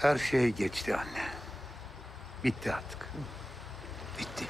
Her şey geçti anne. Bitti artık. Bitti.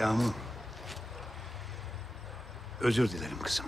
Yağmur. Özür dilerim kızım.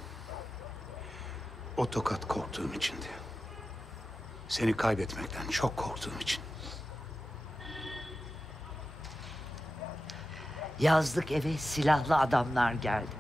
O tokat korktuğum içindi. Seni kaybetmekten çok korktuğum için. Yazlık eve silahlı adamlar geldi.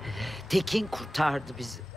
Tekin kurtardı bizi.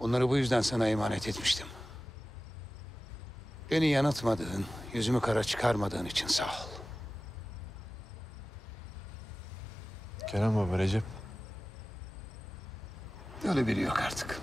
Onları bu yüzden sana emanet etmiştim. Beni yanıltmadığın, yüzümü kara çıkarmadığın için sağ ol. Kerem baba Recep. Öyle biri yok artık.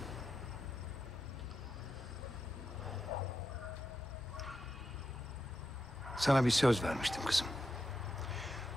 Sana bir söz vermiştim kızım.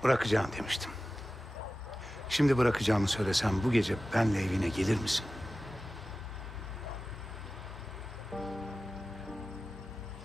Bırakacağım demiştim. Şimdi bırakacağımı söylesem bu gece benle evine gelir misin?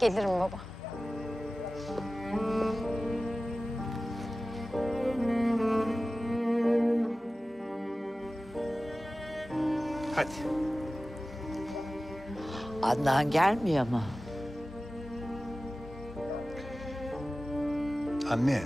Gelirim baba. Hadi. Adnan gelmiyor mu? Anne.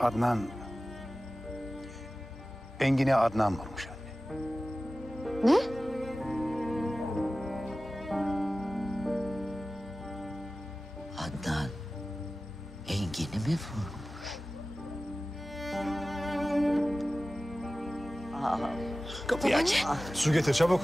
Adnan... Engin'i Adnan vurmuş Engin'i mi vurmuş? Aa, Kapıyı aç. Su getir çabuk.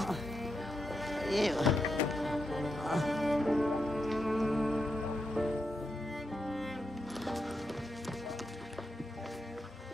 iyi.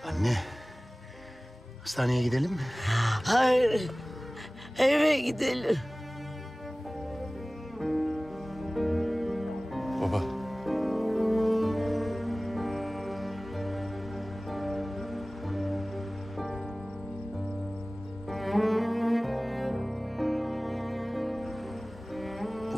Anne. Hastaneye gidelim mi? Hayır. Eve gidelim.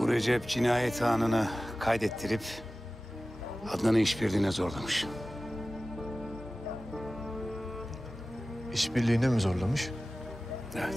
Bu Recep cinayet anını kaydettirip Adnan'ı işbirliğine zorlamış. İşbirliğine mi zorlamış? Evet.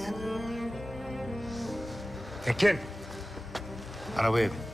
Tekin. Arabaya bin.